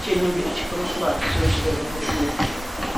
Bahçeli'nin bir açıklaması var sözcülerin bugün.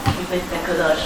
Hükümet ne kadar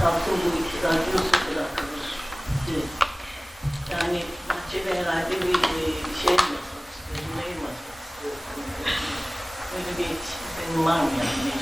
kalsın bu iktidar o kadar kalır. diye. Yani Bahçeli herhalde bir e, şey mi yapmak istiyor, cümleyi mi yapmak istiyor? Öyle bir benim var mı yani?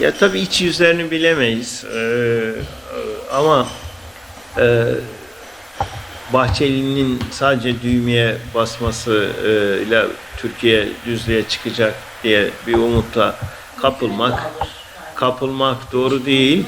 Ya tabii iç yüzlerini bilemeyiz Ee, ama e, Bahçeli'nin sadece düğmeye basması ile Türkiye düzlüğe çıkacak diye bir umutla kapılmak kapılmak doğru değil.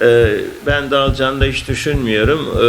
Ee, ben Dağılcan'ı da hiç düşünmüyorum. Ee,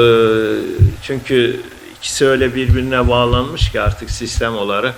çünkü ikisi öyle birbirine bağlanmış ki artık sistem olarak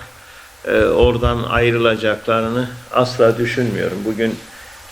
e, oradan ayrılacaklarını asla düşünmüyorum. Bugün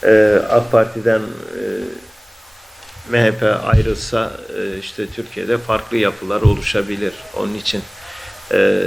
e, AK Parti'den e, MHP ayrılsa e, işte Türkiye'de farklı yapılar oluşabilir. Onun için e,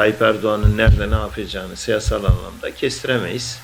Tayyip Erdoğan'ın nerede ne yapacağını siyasal anlamda kestiremeyiz.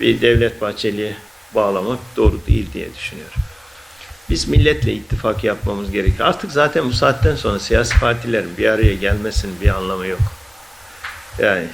Bir Devlet Bahçeli'ye bağlamak doğru değil diye düşünüyorum. Biz milletle ittifak yapmamız gerekiyor. Artık zaten bu saatten sonra siyasi partilerin bir araya gelmesinin bir anlamı yok. Yani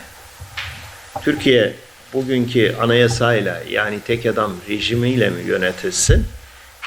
Türkiye bugünkü anayasayla yani tek adam rejimiyle mi yönetilsin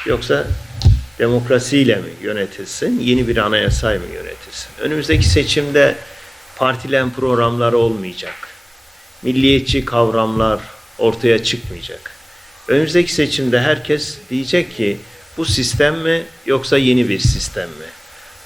yoksa demokrasiyle mi yönetilsin, yeni bir anayasayla mı yönetilsin? Önümüzdeki seçimde partilen programlar olmayacak. Milliyetçi kavramlar ortaya çıkmayacak. Önümüzdeki seçimde herkes diyecek ki bu sistem mi yoksa yeni bir sistem mi?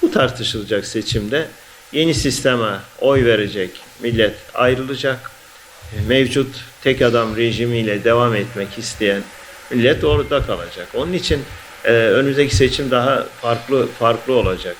Bu tartışılacak seçimde. Yeni sisteme oy verecek millet ayrılacak. Mevcut tek adam rejimiyle devam etmek isteyen millet orada kalacak. Onun için e, önümüzdeki seçim daha farklı farklı olacak.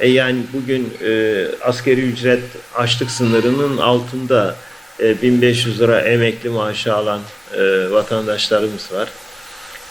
E yani bugün e, askeri ücret açlık sınırının altında e, 1500 lira emekli maaşı alan e, vatandaşlarımız var.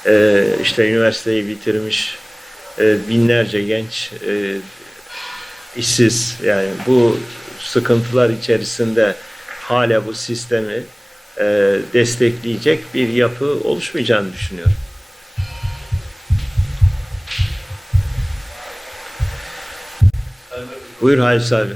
E, işte üniversiteyi bitirmiş e, binlerce genç e, işsiz. Yani bu sıkıntılar içerisinde hala bu sistemi e, destekleyecek bir yapı oluşmayacağını düşünüyorum. Buyur Halis abi.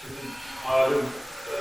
Şimdi malum e,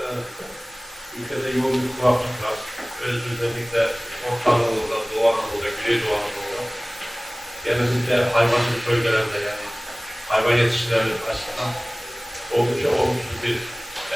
ülkede yoğun bir kuraklık var. Özellikle Orta Anadolu'da, Doğu Anadolu'da, Güneydoğu Anadolu'da genellikle hayvancılık bölgelerinde yani hayvan yetiştiricileri açısından oldukça olumsuz bir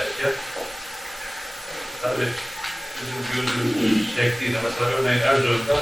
etki. Tabii bizim gördüğümüz şekliyle mesela örneğin Erzurum'da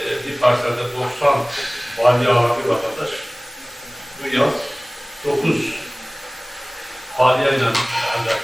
e, bir parselde 90 balya alan bir vatandaş bu yaz 9 balyayla ancak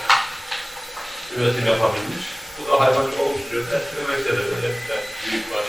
üretim yapabilmiş. Bu da hayvancı olumsuz yönde etkilemekte de özellikle büyükbaş,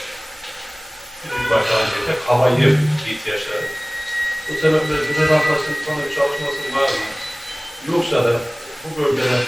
büyükbaş halinde hava yer ihtiyaçları. Bu sebeple Zümer Bankası'nın konu çalışması var mı? Yoksa da bu bölgede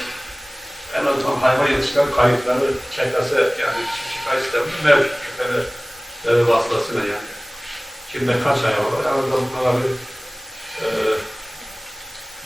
en azından hayvan yetiştiren kayıtları çeklese yani kayıt sistemi mevcut. Küpeler e, vasıtasıyla yani. Kimde kaç hayvan var? En azından bunlara bir e,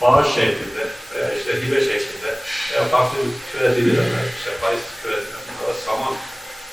bağış şeklinde veya işte hibe şeklinde veya farklı kredilerle, işte faiz kredilerle bunlara saman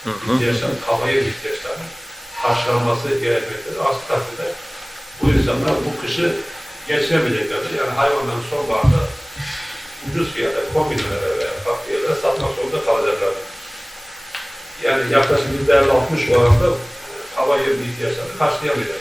Hı hı. ihtiyaçları, kafaya ihtiyaçlarının karşılanması gerekmektedir. Aksi takdirde bu insanlar bu kışı geçiremeyeceklerdir. Yani hayvanların sonbaharda ucuz fiyata kombinelere veya farklı yerlere satmak zorunda kalacaklardır. Yani yaklaşık %50-60 oranda hava yerinin ihtiyaçlarını karşılayamayacak.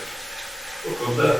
Bu konuda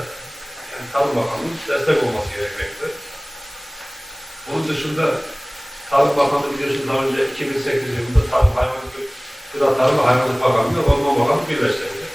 yani Tarım Bakanlığı'nın destek olması gerekmektedir. Bunun dışında Tarım Bakanlığı biliyorsunuz daha önce 2008 yılında Tarım Hayvancılık, Gıda Tarım ve Hayvancılık Bakanlığı ve Orman Bakanlığı birleştirildi.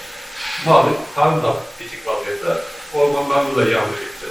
Malum tarım da bitik vaziyette, ormanlarımız da yağmur gitti.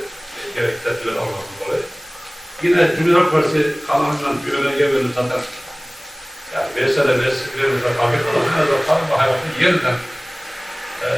Gerek tedbirler almasın dolayı. Yine Cumhuriyet Partisi kanalından bir önerge verildi zaten. Yani verirse de etmez ama en azından tarım ve hayvancılık yeniden e,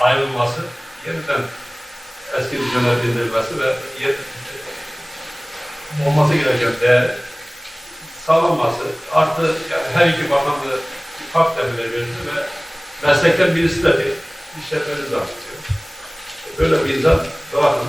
ayrılması, yeniden eski düzene dindirilmesi ve olması gereken değer sağlanması. Artı yani her iki bakanlığı fark demirleri verildi ve meslekten birisi de değil. İşletmeci zannediyor. Böyle bir insan bakın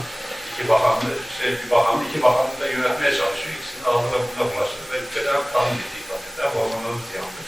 iki bakanlığı, şey bir bakanlığı iki bakanlığı da yönetmeye çalışıyor. İkisinin ağzına buna bulaştı ve ülkede hem tanım bittiği vaziyette hem ormanların ziyanlı.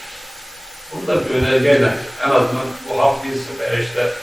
Bunu da bir önergeyle en azından bu halk bilsin veya işte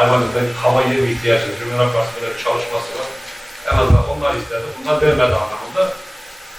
hayvancılıktaki hava yeri ihtiyacı, Cumhuriyet Partisi'nin çalışması var. En azından onlar istedi. Bunlar vermedi anlamında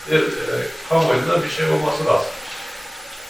bir e, kamuoyunda bir şey olması lazım.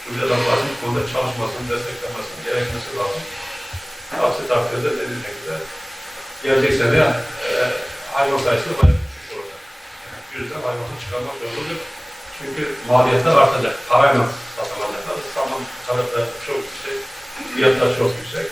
Cumhuriyet Halk Partisi'nin bu konuda çalışmasını, desteklemesini gerekmesi lazım. Aksi takdirde dediğim gibi gelecek sene e, hayvan sayısı bayağı düşüş yüzden hayvanı çıkarmak zorundadır. Çünkü maliyetler artacak. Parayla satılacaklar. Zaman talepler çok yüksek, fiyatlar çok yüksek.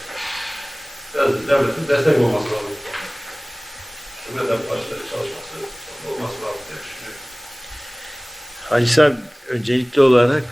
Devlet- Devletin destek olması lazım. Halk Partisi'nin çalışması olması lazım diye düşünüyorum. Halis abi öncelikli olarak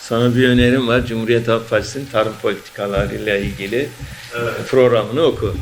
sana bir önerim var. Cumhuriyet Halk Partisi'nin tarım politikalarıyla ilgili Evet. programını oku.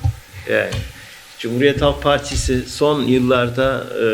Yani Cumhuriyet Halk Partisi son yıllarda e,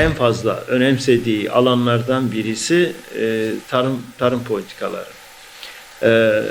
en fazla önemsediği alanlardan birisi e, tarım tarım politikaları. E,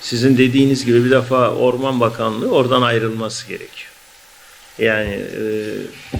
sizin dediğiniz gibi bir defa Orman Bakanlığı oradan ayrılması gerekiyor. Yani e,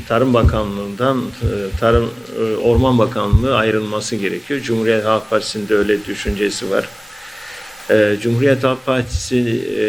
Tarım Bakanlığı'ndan e, Tarım e, Orman Bakanlığı ayrılması gerekiyor. Cumhuriyet Halk Partisi'nin de öyle düşüncesi var. E, Cumhuriyet Halk Partisi e,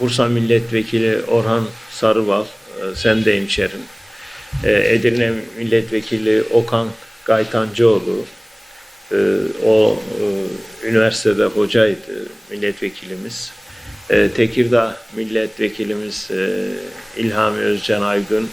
Bursa Milletvekili Orhan Sarıbal, e, sen de hemşerin. E, Edirne Milletvekili Okan Gaytancıoğlu, e, o e, üniversitede hocaydı milletvekilimiz. E, Tekirdağ milletvekilimiz e, İlhami Özcan Aygün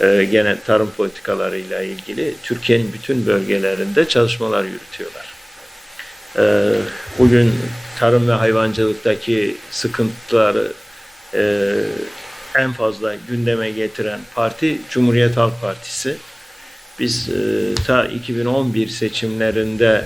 e, gene tarım politikalarıyla ilgili Türkiye'nin bütün bölgelerinde çalışmalar yürütüyorlar. E, bugün tarım ve hayvancılıktaki sıkıntıları e, en fazla gündeme getiren parti Cumhuriyet Halk Partisi. Biz e, ta 2011 seçimlerinde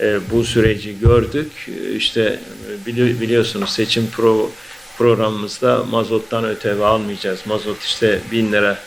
e, bu süreci gördük. E, İşte bili- biliyorsunuz seçim pro, programımızda mazottan öteve almayacağız. Mazot işte bin lira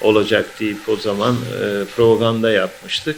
olacak deyip o zaman e, propaganda yapmıştık.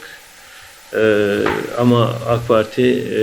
E, ama AK Parti e,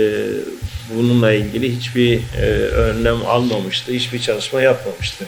bununla ilgili hiçbir e, önlem almamıştı, hiçbir çalışma yapmamıştı.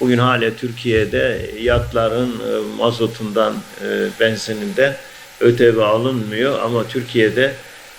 Bugün hala Türkiye'de yatların e, mazotundan, e, benzininden öteve alınmıyor ama Türkiye'de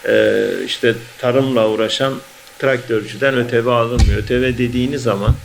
e, işte tarımla uğraşan traktörcüden öteve alınmıyor. Öteve dediğiniz zaman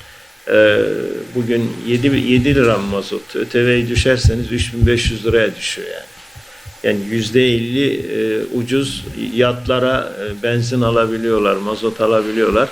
bugün 7, 7 lira mazot. Öteveyi düşerseniz 3500 liraya düşüyor yani. Yani yüzde elli ucuz yatlara benzin alabiliyorlar, mazot alabiliyorlar.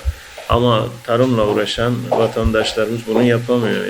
Ama tarımla uğraşan vatandaşlarımız bunu yapamıyor.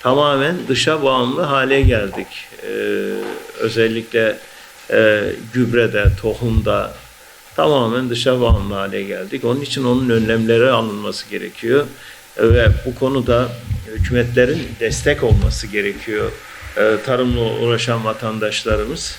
Tamamen dışa bağımlı hale geldik. E, özellikle e, gübrede, tohumda tamamen dışa bağımlı hale geldik. Onun için onun önlemleri alınması gerekiyor. Ve bu konuda hükümetlerin destek olması gerekiyor. E, tarımla uğraşan vatandaşlarımız.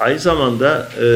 Aynı zamanda e,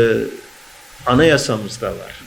anayasamızda var.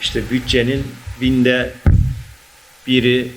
İşte bütçenin binde biri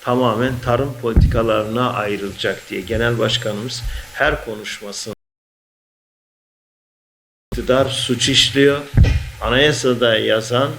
tamamen tarım politikalarına ayrılacak diye genel başkanımız her konuşmasında iktidar suç işliyor. Anayasada yazan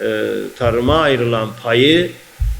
e, tarıma ayrılan payı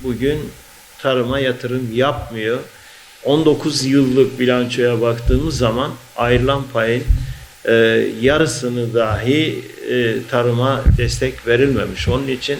bugün tarıma yatırım yapmıyor. 19 yıllık bilançoya baktığımız zaman ayrılan payın e, yarısını dahi e, tarıma destek verilmemiş. Onun için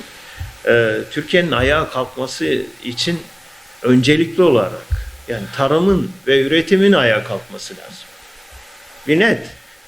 e, Türkiye'nin ayağa kalkması için öncelikli olarak yani tarımın ve üretimin ayağa kalkması lazım. Bir net.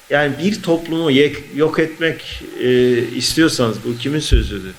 Yani bir toplumu yok etmek e, istiyorsanız bu kimin sözüdür?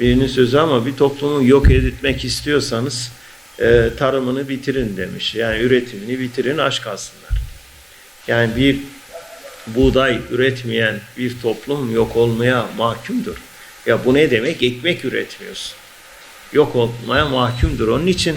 Birinin sözü ama bir toplumu yok etmek istiyorsanız e, tarımını bitirin demiş. Yani üretimini bitirin aç kalsınlar. Yani bir buğday üretmeyen bir toplum yok olmaya mahkumdur. Ya bu ne demek? Ekmek üretmiyorsun. Yok olmaya mahkumdur. Onun için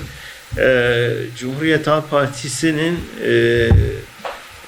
e, Cumhuriyet Halk Partisi'nin e,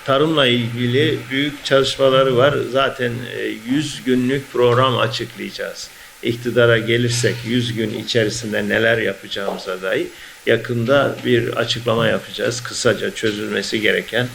tarımla ilgili büyük çalışmaları var. Zaten e, 100 günlük program açıklayacağız. İktidara gelirsek 100 gün içerisinde neler yapacağımıza dair yakında bir açıklama yapacağız. Kısaca çözülmesi gereken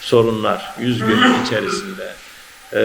sorunlar 100 gün içerisinde e,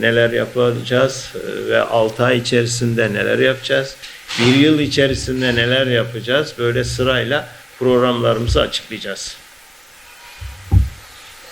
neler yapacağız e, ve 6 ay içerisinde neler yapacağız, bir yıl içerisinde neler yapacağız böyle sırayla programlarımızı açıklayacağız.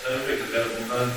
Sayın Bekir, yani bundan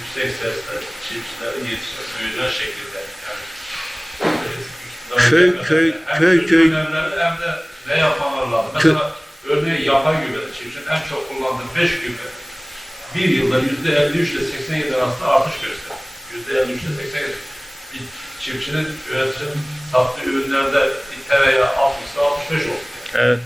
yüksek sesle çiftçilerin yetiştirebileceği şekilde yani Köy- köy- köy- köy, hem de ne yapmalar lazım? Mesela örneğin yapay gübre, çiftçinin en çok kullandığı beş gübre. Bir yılda yüzde 53 ile 87 arasında artış gösteriyor. Yüzde 53 ile 87. Bir çiftçinin üretim sattığı ürünlerde bir tereyağı 60 ise 65 oldu. Evet.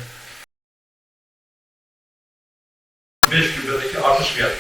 5 gübredeki artış fiyatı.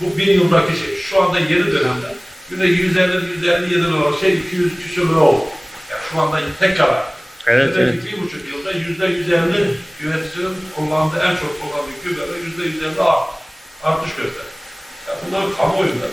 Bu bir yıldaki şey. Şu anda yeni dönemde günde 150 157 lira şey 200 küsur lira oldu. Yani şu anda tek karar. Evet, evet. Önümüzdeki bir buçuk yılda yüzde 150 üreticinin kullandığı en çok kullandığı gübrede yüzde 150 art, artış gösterir. Yani bunlar kamuoyunda.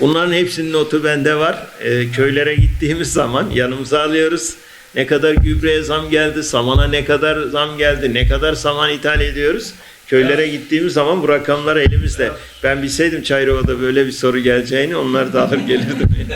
Bunların hepsinin notu bende var. Ee, köylere gittiğimiz zaman yanımıza alıyoruz. Ne kadar gübreye zam geldi, samana ne kadar zam geldi, ne kadar saman ithal ediyoruz. Köylere gittiğimiz zaman bu rakamlar elimizde. Ben bilseydim Çayrova'da böyle bir soru geleceğini onlar da alır gelirdim.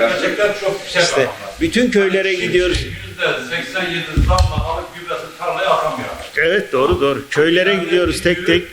Yani gerçekten çok yüksek İşte rakamlar. bütün köylere gidiyoruz. Yüzde 87 zamla alıp gübresini tarlaya atamıyor. Evet doğru doğru. Köylere Yani gidiyoruz tek tek.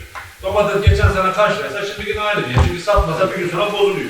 Domates geçen sene kaç liraysa şimdi yine aynı diye. Çünkü satmasa bir gün sonra bozuluyor.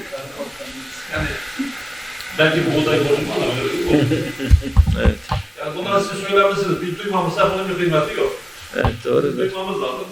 Yani belki bu buğday bozulma da öyle olur. Evet. Yani bunları siz söylemişsiniz. Biz duymamışsak bunun bir kıymeti yok. Evet doğru. Duymamız lazım.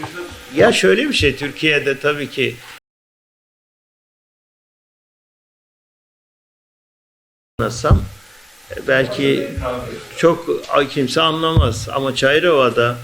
Yüzden Ya şöyle bir şey Türkiye'de tabii ki anlatsam e, belki çok kimse anlamaz ama Çayrova'da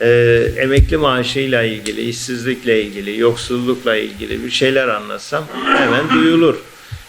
e, emekli maaşıyla ilgili, işsizlikle ilgili, yoksullukla ilgili bir şeyler anlatsam hemen duyulur.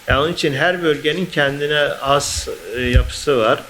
Yani onun için her bölgenin kendine has e, yapısı var.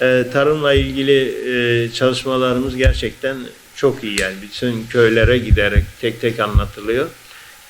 E, tarımla ilgili e, çalışmalarımız gerçekten çok iyi yani bütün köylere giderek tek tek anlatılıyor.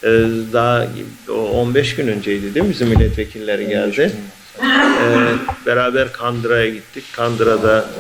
E, daha o 15 gün önceydi değil mi bizim milletvekilleri geldi. E, beraber Kandıra'ya gittik. Kandıra'da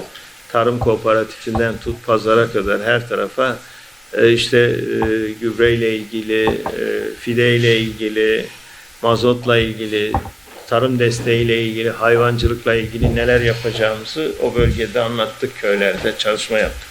tarım kooperatifinden tut pazara kadar her tarafa e, işte e, gübreyle ilgili, e, fideyle ilgili, mazotla ilgili, tarım desteğiyle ilgili, hayvancılıkla ilgili neler yapacağımızı o bölgede anlattık, köylerde çalışma yaptık.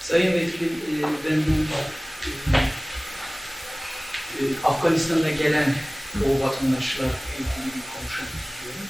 Sayın Vekilim, ben Afganistan'da gelen o vatandaşlar ilgili bir konuşmak istiyorum.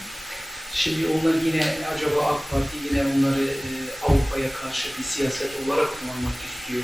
Şimdi onlar yine acaba AK Parti yine onları e, Avrupa'ya karşı bir siyaset olarak kullanmak istiyor.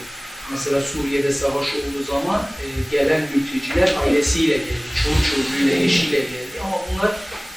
Mesela Suriye'de savaş olduğu zaman e, gelen mülteciler ailesiyle geldi, çoğu çocuğuyla, eşiyle geldi. Ama bunlar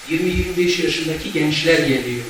20-25 yaşındaki gençler geliyor.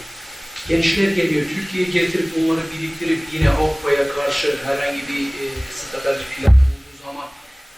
Gençler geliyor, Türkiye'ye getirip onları biriktirip yine Avrupa'ya karşı herhangi bir e, strateji planı olduğu zaman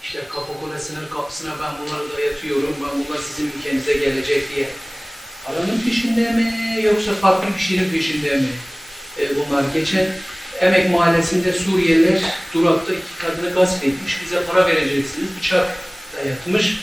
işte Kapıkule sınır kapısına ben bunları dayatıyorum, ben bunlar sizin ülkenize gelecek diye. Paranın peşinde mi yoksa farklı bir şeyin peşinde mi? E, bunlar geçen Emek Mahallesi'nde Suriyeliler durakta iki kadını gasp etmiş, bize para vereceksiniz, bıçak dayatmış.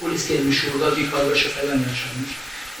Polis gelmiş orada bir kargaşa falan yaşanmış.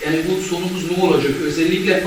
Yani bu sonumuz ne olacak? Özellikle e,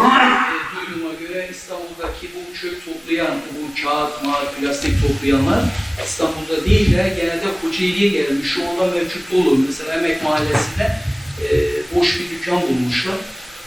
duyduğuma göre İstanbul'daki bu çöp toplayan, bu kağıt, mağar, plastik toplayanlar İstanbul'da değil de genelde Kocaeli'ye gelmiş. Şu anda mevcut dolu. Mesela Emek Mahallesi'nde e, boş bir dükkan bulmuşlar.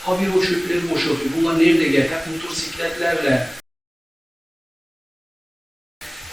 Habire o çöpleri boşaltıyor. Bunlar nerede gel? Hep motosikletlerle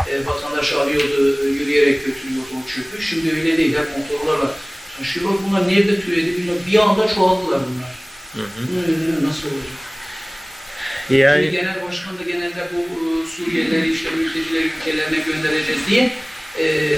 e, vatandaş alıyordu, yürüyerek götürüyordu o çöpü. Şimdi öyle değil. Hep motorlarla taşıyorlar. Bunlar nerede türedi bilmiyorum. Bir anda çoğaldılar bunlar. Hı hı. Bunun nasıl olacak? Şimdi Yani genel başkan da genelde bu e, Suriyelileri işte mültecileri ülkelerine göndereceğiz diye e,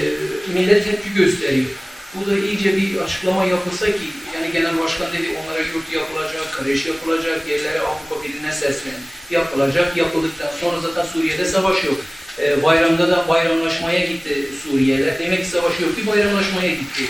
millet tepki gösteriyor. Bu da iyice bir açıklama yapılsa ki yani genel başkan dedi onlara yurt yapılacak, kreş yapılacak, yerlere Avrupa Birliği'ne seslen yapılacak. Yapıldıktan sonra zaten Suriye'de savaş yok. E, bayramda da bayramlaşmaya gitti Suriyeliler. Demek ki savaş yok ki bayramlaşmaya gitti.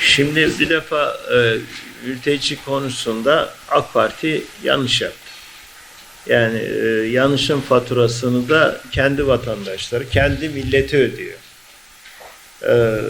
Şimdi bir defa e, mülteci konusunda AK Parti yanlış yaptı. Yani e, yanlışın faturasını da kendi vatandaşları, kendi milleti ödüyor. E,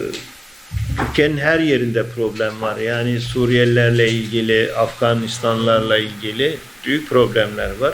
Türkiye'nin her yerinde problem var. Yani Suriyelilerle ilgili, Afganistanlarla ilgili büyük problemler var.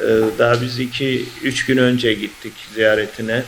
E, daha biz iki, üç gün önce gittik ziyaretine.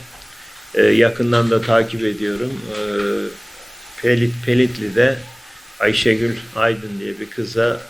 E, yakından da takip ediyorum. Pelit, Pelitli'de Ayşegül Aydın diye bir kıza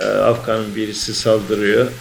e, Afgan'ın birisi saldırıyor.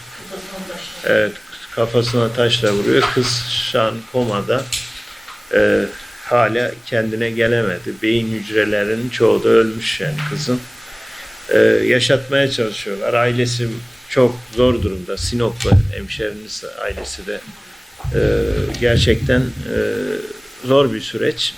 Evet, kafasına taşla vuruyor. Kız şu an komada. E, hala kendine gelemedi. Beyin hücrelerinin çoğu da ölmüş yani kızın. E, yaşatmaya çalışıyorlar. Ailesi çok zor durumda. Sinoplu hemşeriniz ailesi de Ee, gerçekten e, zor bir süreç.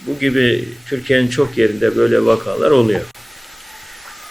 Bu gibi Türkiye'nin çok yerinde böyle vakalar oluyor.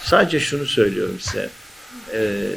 Sadece şunu söylüyorum size. Ee,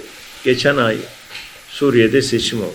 geçen ay Suriye'de seçim oldu.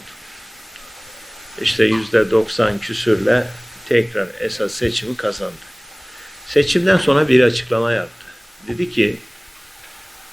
İşte yüzde 90 küsürle tekrar esas seçimi kazandı. Seçimden sonra bir açıklama yaptı. Dedi ki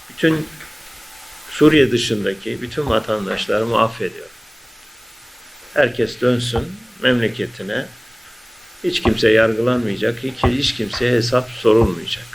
bütün Suriye dışındaki bütün vatandaşlarımı affediyorum. Herkes dönsün memleketine. Hiç kimse yargılanmayacak, hiç, hiç kimseye hesap sorulmayacak.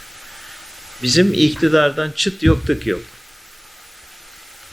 Bizim iktidardan çıt yok tık yok.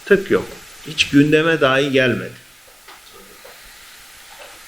Tık yok. Hiç gündeme dahi gelmedi.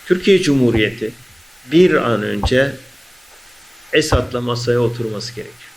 Türkiye Cumhuriyeti bir an önce Esad'la masaya oturması gerekiyor.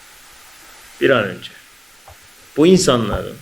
Bir an önce. Bu insanların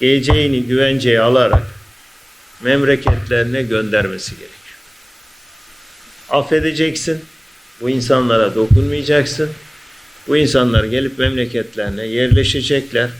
geleceğini güvenceye alarak memleketlerine göndermesi gerekiyor. Affedeceksin, bu insanlara dokunmayacaksın, bu insanlar gelip memleketlerine yerleşecekler,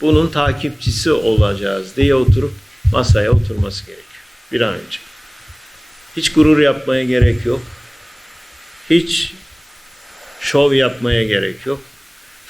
bunun takipçisi olacağız diye oturup masaya oturması gerekiyor. Bir an önce. Hiç gurur yapmaya gerek yok. Hiç şov yapmaya gerek yok.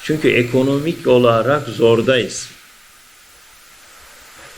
Çünkü ekonomik olarak zordayız.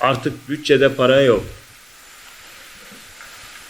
Artık bütçede para yok.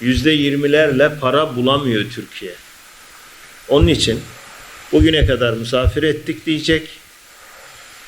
Yüzde yirmilerle para bulamıyor Türkiye. Onun için bugüne kadar misafir ettik diyecek.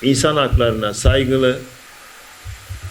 İnsan haklarına saygılı,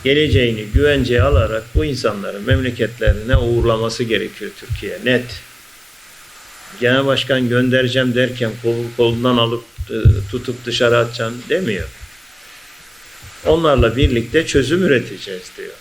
geleceğini güvenceye alarak bu insanların memleketlerine uğurlaması gerekiyor Türkiye. Net. Genel başkan göndereceğim derken kol, kolundan alıp e, tutup dışarı atacağım demiyor. Onlarla birlikte çözüm üreteceğiz diyor.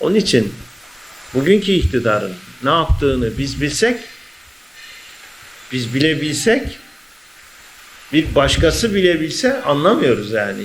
Onun için bugünkü iktidarın ne yaptığını biz bilsek, biz bilebilsek, bir başkası bilebilse anlamıyoruz yani.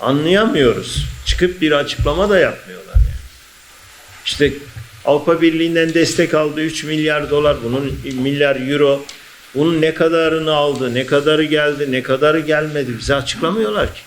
Anlayamıyoruz. Çıkıp bir açıklama da yapmıyorlar yani. İşte Avrupa Birliği'nden destek aldı 3 milyar dolar, bunun milyar euro. Bunun ne kadarını aldı, ne kadarı geldi, ne kadarı gelmedi bize açıklamıyorlar ki.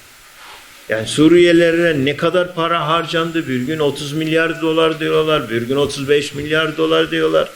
Yani Suriyelilere ne kadar para harcandı? Bir gün 30 milyar dolar diyorlar, bir gün 35 milyar dolar diyorlar.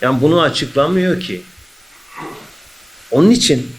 Yani bunu açıklamıyor ki. Onun için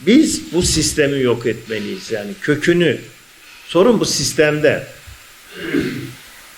biz bu sistemi yok etmeliyiz. Yani kökünü. Sorun bu sistemde.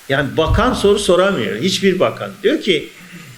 Yani bakan soru soramıyor. Hiçbir bakan. Diyor ki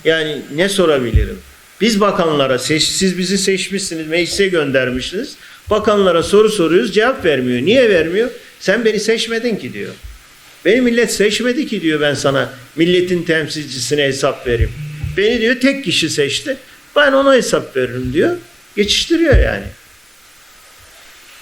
yani ne sorabilirim? Biz bakanlara seç, siz bizi seçmişsiniz, meclise göndermişsiniz. Bakanlara soru soruyoruz, cevap vermiyor. Niye vermiyor? Sen beni seçmedin ki diyor. Beni millet seçmedi ki diyor ben sana milletin temsilcisine hesap vereyim. Beni diyor tek kişi seçti. Ben ona hesap veririm diyor. Geçiştiriyor yani.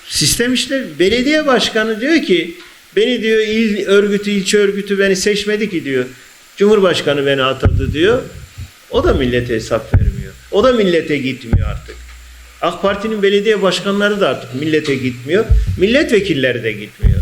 Sistem işte belediye başkanı diyor ki beni diyor il örgütü, ilçe örgütü beni seçmedi ki diyor. Cumhurbaşkanı beni atadı diyor. O da millete hesap vermiyor. O da millete gitmiyor artık. AK Parti'nin belediye başkanları da artık millete gitmiyor. Milletvekilleri de gitmiyor.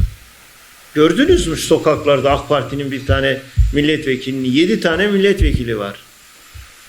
Gördünüz mü sokaklarda AK Parti'nin bir tane milletvekilini, yedi tane milletvekili var.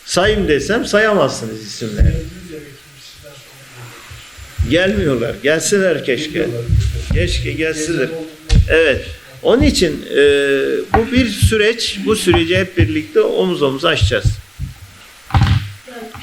Sayım desem sayamazsınız isimleri. Gelmiyorlar. Gelseler keşke. Keşke gelseler. Evet. Onun için e, bu bir süreç. Bu süreci hep birlikte omuz omuza aşacağız.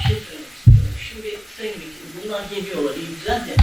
Şey. Şimdi Sayın Vekilim bunlar geliyorlar iyi güzel de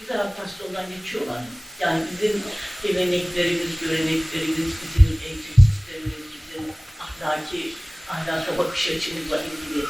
bir adaptasyondan geçiyorlar. Yani bizim geleneklerimiz, göreneklerimiz, bizim eğitim sistemimiz, bizim ahlaki, ahlaka bakış açımızla ilgili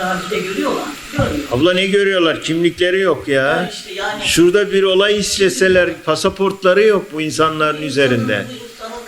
daha bir de görüyorlar. Görmüyor. Abla ne görüyorlar? Kimlikleri yok Yani ya. işte yani Şurada bir olay işleseler pasaportları yok bu insanların üzerinde.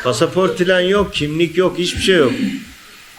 Pasaport falan yok, kimlik yok, hiçbir şey yok.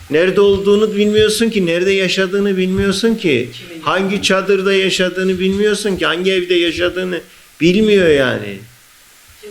Nerede olduğunu bilmiyorsun ki, nerede yaşadığını bilmiyorsun ki. Hangi çadırda yaşadığını bilmiyorsun ki, hangi evde yaşadığını bilmiyor yani.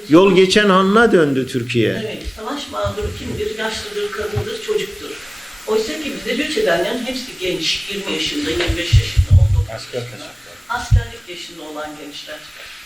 Yol geçen hanına döndü Türkiye. Evet, savaş mağduru kimdir? Yaşlıdır, kadındır. Oysa ki bizde göç edenlerin hepsi genç, 20 yaşında, 25 yaşında, 19 yaşında. Askerlik yaşında olan gençler.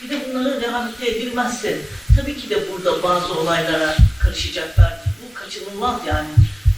Bir de bunların rehabilite edilmezse tabii ki de burada bazı olaylara karışacaklardır. Bu kaçınılmaz yani.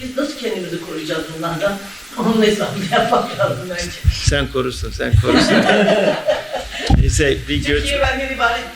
Biz nasıl kendimizi koruyacağız bunlardan? Onun hesabını yapmak lazım bence. Sen korusun, sen korusun. Neyse bir göç,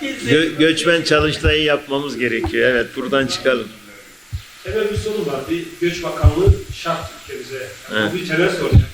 gö- göçmen çalıştayı yapmamız gerekiyor. Evet buradan çıkalım. Temel bir sorun var. Bir göç bakanlığı şart ülkemize. Evet. Bu bir temel soracak.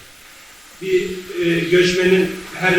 Bir e, göçmenin her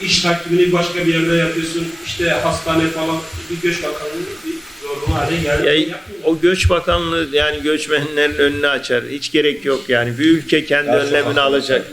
iş takvimini başka bir yerde yapıyorsun. İşte hastane falan bir göç bakanlığı bir zorunlu hale geldi. Ya, o göç bakanlığı yani göçmenlerin önünü açar. Hiç gerek yok yani. Bir ülke kendi önlemini alacak.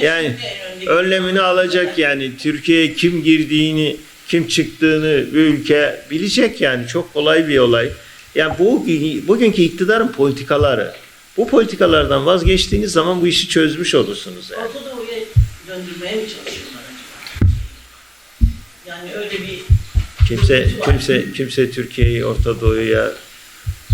Yani önlemini alacak yani. Türkiye'ye kim girdiğini, kim çıktığını bir ülke bilecek yani. Çok kolay bir olay. Yani bu bugünkü iktidarın politikaları. Bu politikalardan vazgeçtiğiniz zaman bu işi çözmüş olursunuz yani. Orta Doğu'ya döndürmeye mi çalışıyorlar acaba? Yani öyle bir Kimse kimse kimse Türkiye'yi Orta Doğu'ya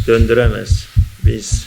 döndüremez. Biz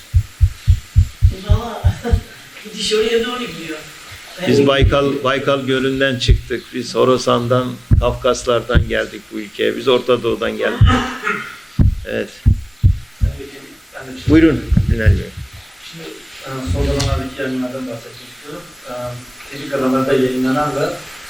Valla gidiş oraya doğru gidiyor. Biz Baykal Baykal Gölü'nden çıktık. Biz Horasan'dan, Kafkaslardan geldik bu ülkeye. Biz Orta Doğu'dan geldik. Evet. Buyurun Binal Bey. Şimdi e, son zamanlardaki yayınlardan bahsetmek istiyorum. E, TV kanallarda yayınlanan ve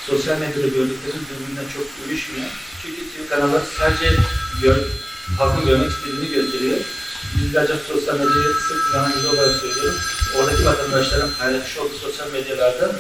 sosyal medyada gördüklerimiz birbirinden çok uyuşmuyor. Çünkü TV kanalları sadece gör, halkın görmek istediğini gösteriyor. Acaba sosyal medyayı sık kullanan biri olarak söylüyorum. Oradaki vatandaşların paylaşmış olduğu sosyal medyalarda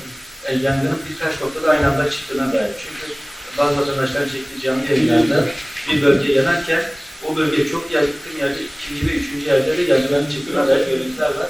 e, yangının birkaç noktada aynı anda çıktığına dair. Çünkü bazı vatandaşların çektiği canlı yayınlarda bir bölge yanarken o bölge çok yakın yerde, ikinci ve üçüncü yerde de yangının çıktığına dair görüntüler var.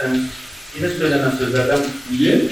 Ee, yine söylenen sözlerden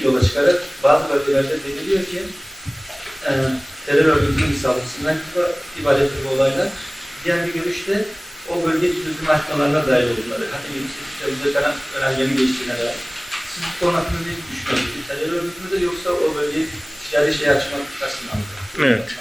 yola çıkarak bazı bölgelerde deniliyor ki e, terör örgütünün saldırısından ibarettir bu olaylar. Diğer bir görüşte o bölge turizm açmalarına dair olmaları. Hatta 28 Temmuz'da falan önergenin geçtiğine dair. Siz bu konu hakkında ne düşünüyorsunuz? Bir terör örgütü müdür yoksa o bölgeyi ticari şey açmak kastından mı? Evet.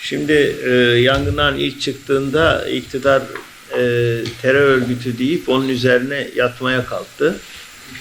Şimdi e, yangından ilk çıktığında iktidar e, terör örgütü deyip onun üzerine yatmaya kalktı.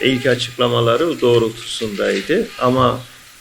İlk açıklamaları doğrultusundaydı. Ama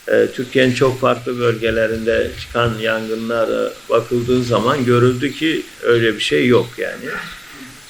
e, Türkiye'nin çok farklı bölgelerinde çıkan yangınlara bakıldığı zaman görüldü ki öyle bir şey yok yani.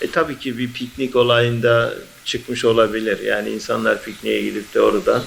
E, tabii ki bir piknik olayında çıkmış olabilir. Yani insanlar pikniğe gidip de oradan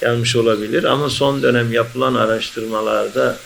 yanmış olabilir. Ama son dönem yapılan araştırmalarda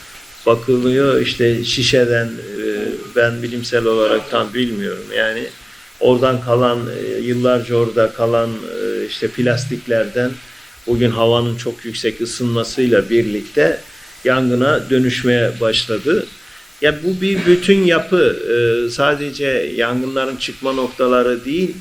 bakılıyor işte şişeden e, ben bilimsel olarak tam bilmiyorum yani oradan kalan e, yıllarca orada kalan e, işte plastiklerden bugün havanın çok yüksek ısınmasıyla birlikte yangına dönüşmeye başladı. Ya bu bir bütün yapı e, sadece yangınların çıkma noktaları değil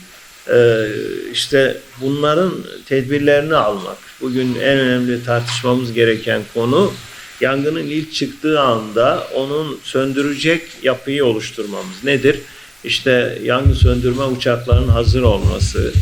işte bunların tedbirlerini almak. Bugün en önemli tartışmamız gereken konu yangının ilk çıktığı anda onun söndürecek yapıyı oluşturmamız. Nedir? İşte yangın söndürme uçaklarının hazır olması,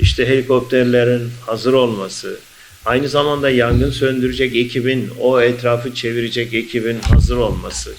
işte helikopterlerin hazır olması, aynı zamanda yangın söndürecek ekibin, o etrafı çevirecek ekibin hazır olması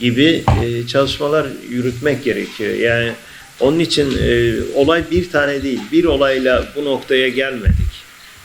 gibi e, çalışmalar yürütmek gerekiyor. Yani onun için e, olay bir tane değil, bir olayla bu noktaya gelmedik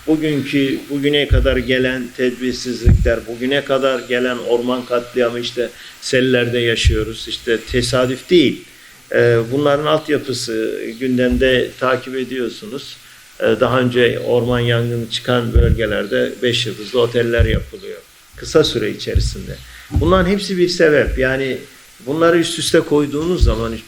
bugünkü bugüne kadar gelen tedbirsizlikler, bugüne kadar gelen orman katliamı işte sellerde yaşıyoruz. işte tesadüf değil. Ee, Bunların altyapısı gündemde takip ediyorsunuz. Ee, Daha önce orman yangını çıkan bölgelerde 5 yıldızlı oteller yapılıyor. Kısa süre içerisinde. Bunların hepsi bir sebep. Yani bunları üst üste koyduğunuz zaman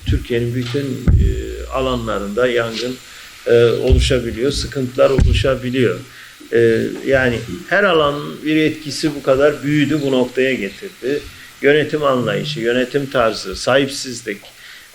Türkiye'nin bütün e, alanlarında yangın e, oluşabiliyor, sıkıntılar oluşabiliyor. E, yani her alanın bir etkisi bu kadar büyüdü, bu noktaya getirdi. Yönetim anlayışı, yönetim tarzı, sahipsizlik,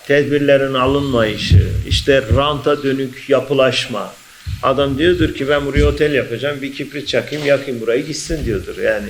tedbirlerin alınmayışı, işte ranta dönük yapılaşma. Adam diyordur ki ben buraya otel yapacağım, bir kibrit çakayım, yakayım burayı gitsin diyordur. Yani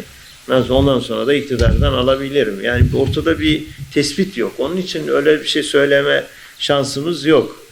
nasıl ondan sonra da iktidardan alabilirim. Yani ortada bir tespit yok. Onun için öyle bir şey söyleme şansımız yok.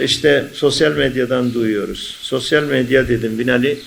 İşte sosyal medyadan duyuyoruz. Sosyal medya dedim Binali.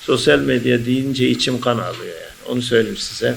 Sosyal medya deyince içim kan alıyor yani. Onu söyleyeyim size.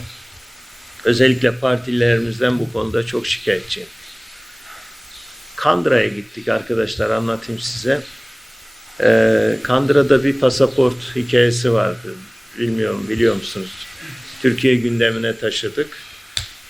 Özellikle partililerimizden bu konuda çok şikayetçiyim. Kandıra'ya gittik arkadaşlar anlatayım size. Ee, Kandıra'da bir pasaport hikayesi vardı. Bilmiyorum biliyor musunuz? Türkiye gündemine taşıdık.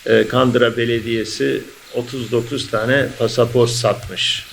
Ee, Kandıra Belediyesi 39 tane pasaport satmış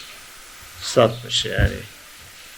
satmış yani.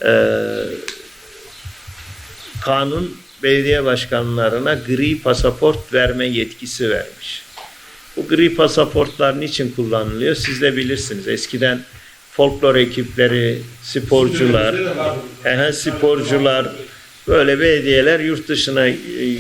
Ee, kanun belediye başkanlarına gri pasaport verme yetkisi vermiş. Bu gri pasaportlar niçin kullanılıyor? Siz de bilirsiniz. Eskiden folklor ekipleri, sporcular, Ehe, sporcular böyle belediyeler yurt dışına e,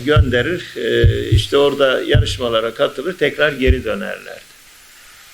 gönderir. E, işte orada yarışmalara katılır tekrar geri dönerlerdi.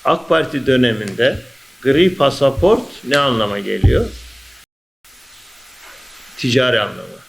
AK Parti döneminde gri pasaport ne anlama geliyor? Ticari anlamı.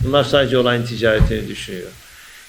Bunlar sadece olayın ticaretini düşünüyor.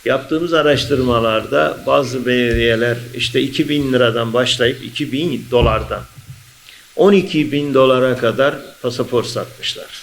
Yaptığımız araştırmalarda bazı belediyeler işte 2000 liradan başlayıp 2000 dolardan 12 bin dolara kadar pasaport satmışlar.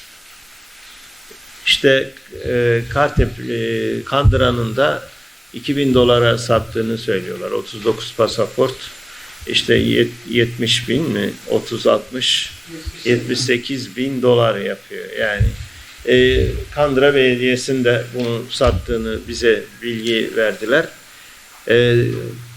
İşte e, Kartep, e, Kandıra'nın da 2000 dolara sattığını söylüyorlar. 39 pasaport işte yet- 70 bin mi 30-60 78 bin dolar yapıyor. Yani e, Kandıra Belediyesi'nde bunu sattığını bize bilgi verdiler. E,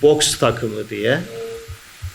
boks takımı diye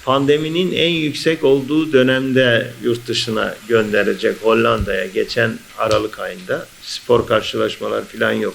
pandeminin en yüksek olduğu dönemde yurt dışına gönderecek Hollanda'ya geçen Aralık ayında spor karşılaşmalar falan yok.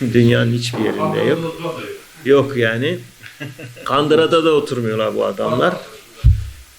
Dünyanın hiçbir yerinde yok. Yok yani. Kandıra'da da oturmuyorlar bu adamlar.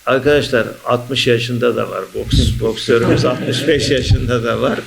Arkadaşlar 60 yaşında da var boks. Boksörümüz 65 yaşında da var.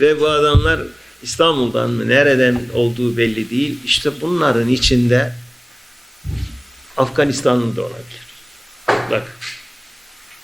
Ve bu adamlar İstanbul'dan mı nereden olduğu belli değil. İşte bunların içinde Afganistanlı da olabilir. Bak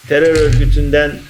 terör örgütünden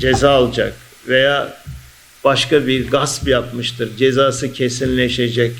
ceza alacak veya başka bir gasp yapmıştır. Cezası kesinleşecek.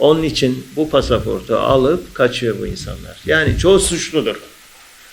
Onun için bu pasaportu alıp kaçıyor bu insanlar. Yani çoğu suçludur.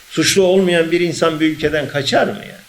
Suçlu olmayan bir insan bir ülkeden kaçar mı yani?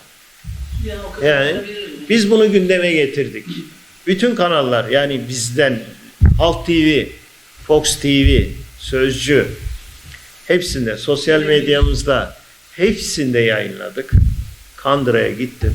Kadar Yani biz bunu gündeme getirdik. Bütün kanallar yani bizden Halk TV, Fox TV, Sözcü hepsinde sosyal medyamızda hepsinde yayınladık. Kandıra'ya gittim.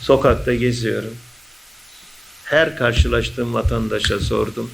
Sokakta geziyorum. Her karşılaştığım vatandaşa sordum.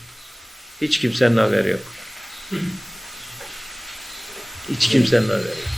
Hiç kimsenin haberi yok. Hiç kimsenin haberi yok.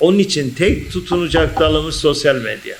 Onun için tek tutunacak dalımız sosyal medya.